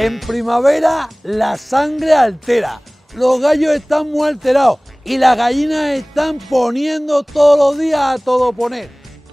En primavera la sangre altera, los gallos están muy alterados y las gallinas están poniendo todos los días a todo poner.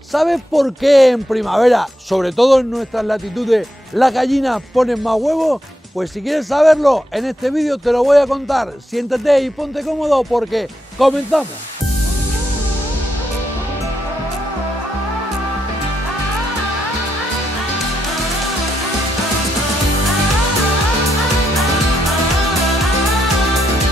¿Sabes por qué en primavera, sobre todo en nuestras latitudes, las gallinas ponen más huevos? Pues si quieres saberlo, en este vídeo te lo voy a contar. Siéntate y ponte cómodo porque comenzamos.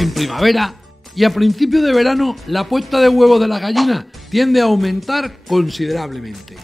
En primavera y a principios de verano la puesta de huevos de las gallinas tiende a aumentar considerablemente.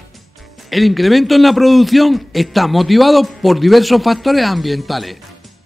El incremento en la producción está motivado por diversos factores ambientales,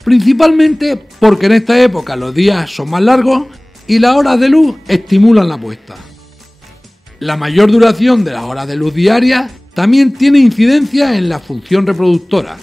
principalmente porque en esta época los días son más largos y las horas de luz estimulan la puesta. La mayor duración de las horas de luz diarias también tiene incidencia en la función reproductora.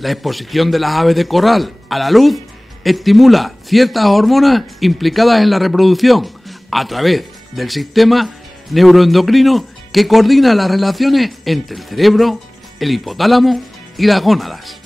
La exposición de las aves de corral a la luz estimula ciertas hormonas implicadas en la reproducción a través del sistema neuroendocrino que coordina las relaciones entre el cerebro, el hipotálamo y las gónadas.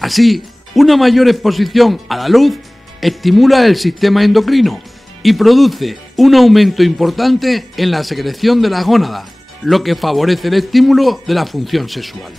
Así, una mayor exposición a la luz estimula el sistema endocrino y produce un aumento importante en la secreción de las gónadas, lo que favorece el estímulo de la función sexual.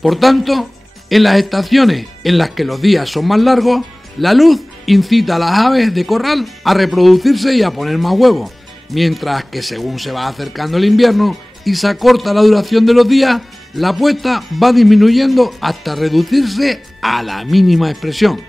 Por tanto, en las estaciones en las que los días son más largos, la luz incita a las aves de corral a reproducirse y a poner más huevos, mientras que según se va acercando el invierno y se acorta la duración de los días, la puesta va disminuyendo hasta reducirse a la mínima expresión,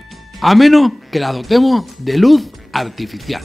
a menos que la dotemos de luz artificial.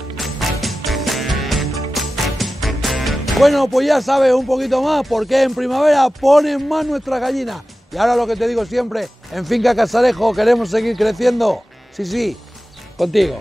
Bueno, pues ya sabes un poquito más porque en primavera ponen más nuestras gallinas. Y ahora lo que te digo siempre, en Finca Casarejo queremos seguir creciendo. Sí, sí, contigo.